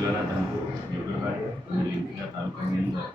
જિલ્લાના દેવગઢવાડિયા અને લીંબડીના તાલુકાની અંદર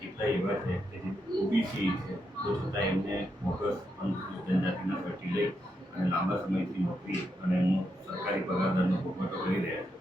કેટલાય એવા છે કે જે ઓબીસી છે તો છતાં એમને મોગસ અનુસૂચિત જનજાતિના પટી લઈ અને લાંબા સમયથી નોકરી અને એમનો સરકારી પગારદારનો ભોગવટો કરી રહ્યા છે.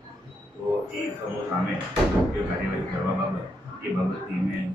તો એ સમૂહ સામે યોગ્ય કાર્યવાહી કરવા બાબત, એ બાબતથી મેં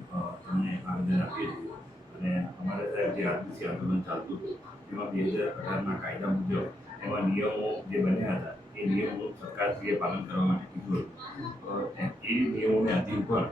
તમને આવેદન આપીએ છીએ. અને અમારે સાહેબ જે આદિવાસી આંદોલન ચાલતું હતું, એમાં બે હજાર અઢારના કાયદા મુજબ એમાં નિયમો જે બન્યા હતા એ નિયમો સરકારશ્રીએ પાલન કરવા માટે કીધું હતું. એ નિયમોને આધીન પણ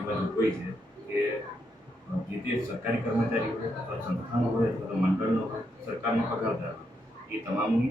એમાં જોગવાઈ છે કે જે તે સરકારી કર્મચારી હોય અથવા સંસ્થાનો હોય અથવા તો મંડળનો હોય, સરકારનો હોય એ તમામની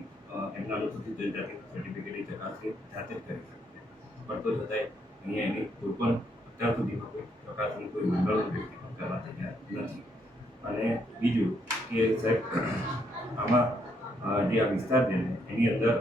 એમના અનુસૂચિત જનજાતિ સર્ટિફિકેટની ચકાસણી જાતે જ કરી શકે પણ તો છતાંય અહીંયા એની કોઈ પણ અત્યાર સુધીમાં કોઈ ચકાસણી, કોઈ મંડળનો વ્યક્તિ કરવા તૈયાર નથી. અને બીજું કે સાહેબ, આમાં જે આ વિસ્તાર છે એની અંદર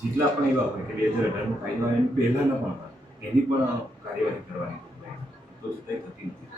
જેટલા પણ એવા હોય કે બે હજાર અઢારનો કાયદો એની પહેલાંના પણ હોય, એની પણ કાર્યવાહી કરવાની તો છતાંય થતી નથી.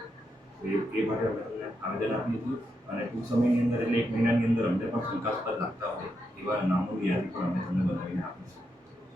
એ માટે અમે તમને આવેદન આપીએ છીએ અને ટૂંક સમયની અંદર એટલે એક મહિનાની અંદર અમને પણ શંકાસ્પદ લાગતા હોય એવા નામોની યાદી પણ અમે તમને બનાવીને આપીશું.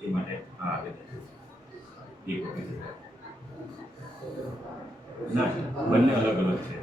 એ માટે આ આવેદન છે. એ કોપી છે ના, બંને અલગ અલગ છે.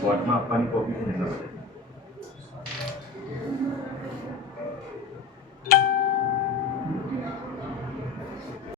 કોર્ટમાં આપવાની કોપી છે